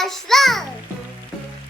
Arkadaşlar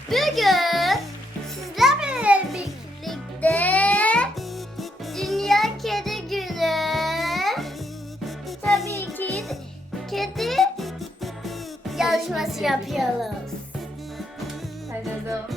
bugün sizlerle birlikte Dünya Kedi Günü tabii ki kedi yarışması yapıyoruz.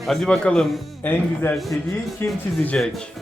Hadi bakalım en güzel kediyi kim çizecek?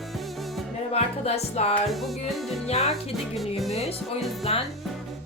Merhaba arkadaşlar. Bugün Dünya Kedi Günü'ymüş. O yüzden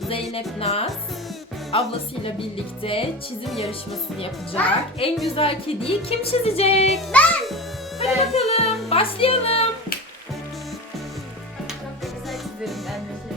Zeynep Naz ablasıyla birlikte çizim yarışmasını yapacak. En güzel kediyi kim çizecek? Ben Hadi bakalım. Başlayalım. Çok da güzel çizerim ben de şey.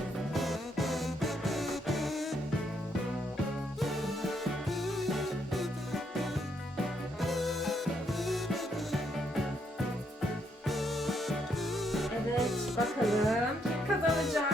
Evet, bakalım kim kazanacak?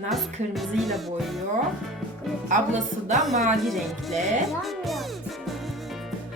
Naz kırmızıyla boyuyor. Ablası da mavi renkle.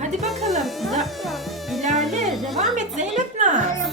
Hadi bakalım. Da- ilerle. Devam et Zeynep Naz.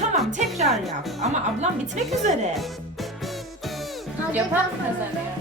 Tamam tekrar yap. Ama ablam bitmek üzere. Yapan mı kazanıyor?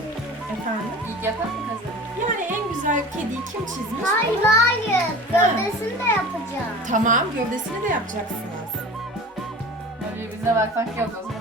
Efendim? İlk yapan mı kazanıyor? Yani en güzel kediyi kim çizmiş? Hayır hayır. Gövdesini de yapacağım. Tamam gövdesini de yapacaksınız. Tabii bize bakmak yok o zaman.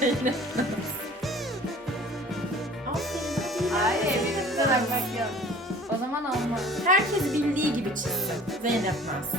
Zeynep Hayır bakmak yok. O zaman olmaz. Herkes bildiği gibi çizsin. Zeynep Naz.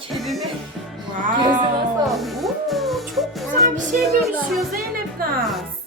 Kedini. Wow. Gözü nasıl oldu? Oo, çok güzel bir şey dönüşüyor Zeynep Naz.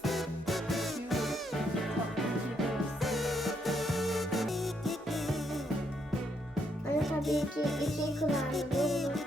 Ama tabii ki iki kulağını unutmayalım.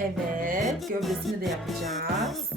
Evet, gövdesini de yapacağız.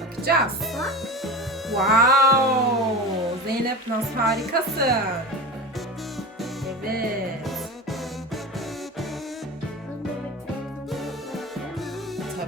Bakacağız. Wow! Zeynep Naz harikasın. Evet,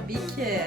tabii ki.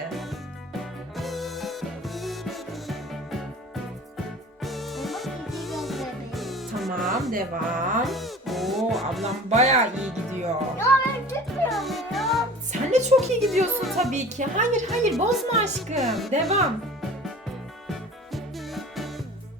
Tamam, devam. Oo, ablam bayağı iyi gidiyor. Ya ben tutmuyorum ya. Sen de çok iyi gidiyorsun tabii ki. Hayır, hayır, bozma aşkım. Devam.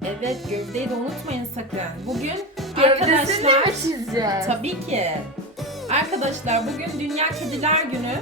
Evet, gövdeyi de unutmayın sakın. Bugün Gövdesini arkadaşlar... mi çizeceğiz? Tabii ki. Arkadaşlar bugün Dünya Kediler Günü.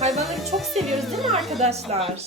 Hayvanları çok seviyoruz değil mi arkadaşlar?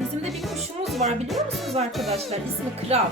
Bizim de bir kuşumuz var biliyor musunuz arkadaşlar? İsmi Kral.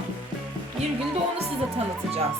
Bir gün de onu size tanıtacağız.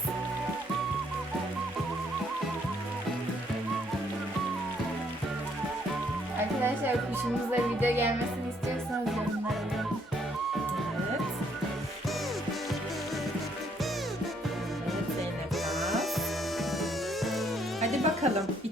Arkadaşlar kuşumuzla video gelmesini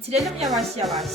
bitirelim yavaş yavaş.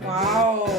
Wow.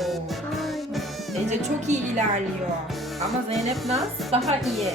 Ece çok iyi ilerliyor. Ama Zeynep Naz daha iyi.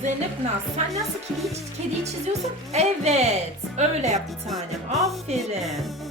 Zeynep Naz sen nasıl kediyi, kediyi çiziyorsun? Evet. Öyle yap bir tanem. Aferin.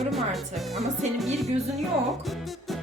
Bilmiyorum artık. Ama senin bir gözün yok.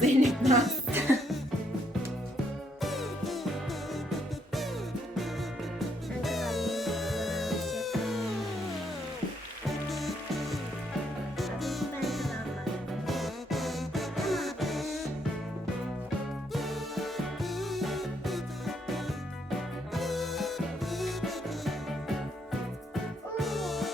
Zeynep Naz.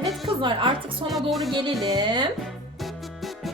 Evet kızlar artık sona doğru gelelim.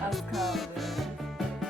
Az kaldı.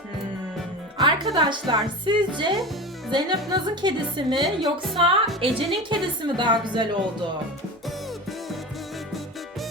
Hmm, Arkadaşlar sizce Zeynep Naz'ın kedisi mi yoksa Ece'nin kedisi mi daha güzel oldu?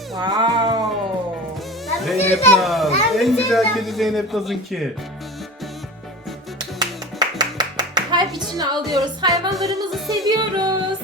Wow. Zeynep bitirdim. Naz. En güzel bitirdim. kedi Zeynep Naz'ınki. Kalp içine alıyoruz. Hayvanlarımızı seviyoruz.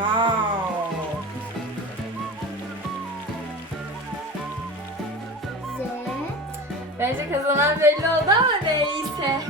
Wow. Z. Bence kazanan belli oldu ama neyse.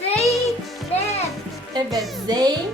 Zeynep. Evet Zey.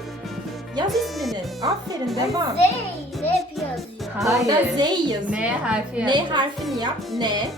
Yaz ismini. Aferin devam. Zeynep yazıyor. Orada Zey yazıyor. N harfi N yazıyor. harfini yap. N.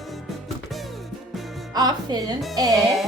Aferin. E. E.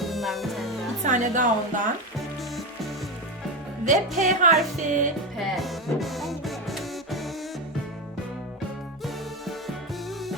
Bundan bir tane daha. Bir tane daha ondan. Ve P harfi. P.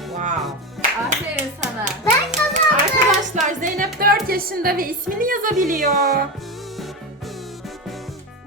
Wow. Aferin sana. Ben kazandım. Arkadaşlar Zeynep 4 yaşında ve ismini yazabiliyor.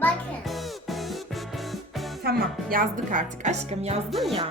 Bakın. Tamam yazdık artık aşkım yazdın ya.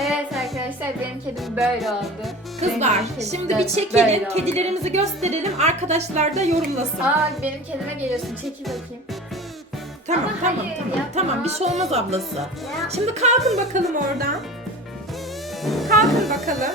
Evet arkadaşlar benim kedim böyle oldu. Kızlar Benim kedim şimdi bir çekelim böyle oldu. kedilerimizi gösterelim arkadaşlar da yorumlasın. Aa benim kedime geliyorsun çekil bakayım. tamam ama tamam hayır, tamam yapma. tamam bir şey olmaz ablası. Şimdi kalkın bakalım oradan. Kalkın bakalım.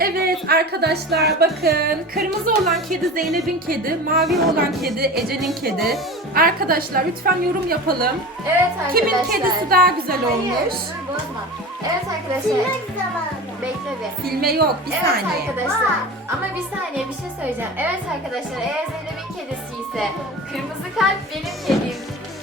Evet arkadaşlar bakın kırmızı olan kedi Zeynep'in kedi, mavi olan kedi Ece'nin kedi. Arkadaşlar lütfen yorum yapalım. Evet arkadaşlar. Kimin kedisi daha güzel Hayır, olmuş? dur, bozma. Evet arkadaşlar. Silmek zamanı. Bekle bir. Silme yok bir evet saniye. arkadaşlar. Ama bir saniye bir şey söyleyeceğim. Evet arkadaşlar eğer Zeynep'in kedisi ise kırmızı kalp benim kedim.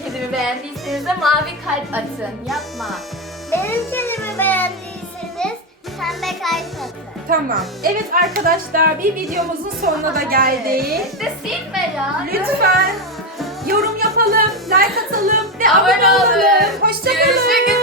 Kedimi beğendiyseniz de mavi kalp atın. Yapma. Benim kedimi atın. Tamam. Evet arkadaşlar bir videomuzun sonuna da geldik. De silme ya. Lütfen yorum yapalım, like atalım ve abone olalım. Hoşçakalın.